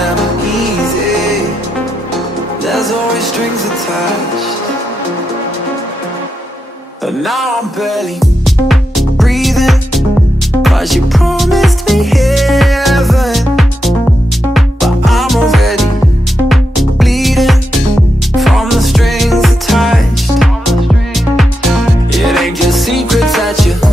never easy. There's always strings attached. And now I'm barely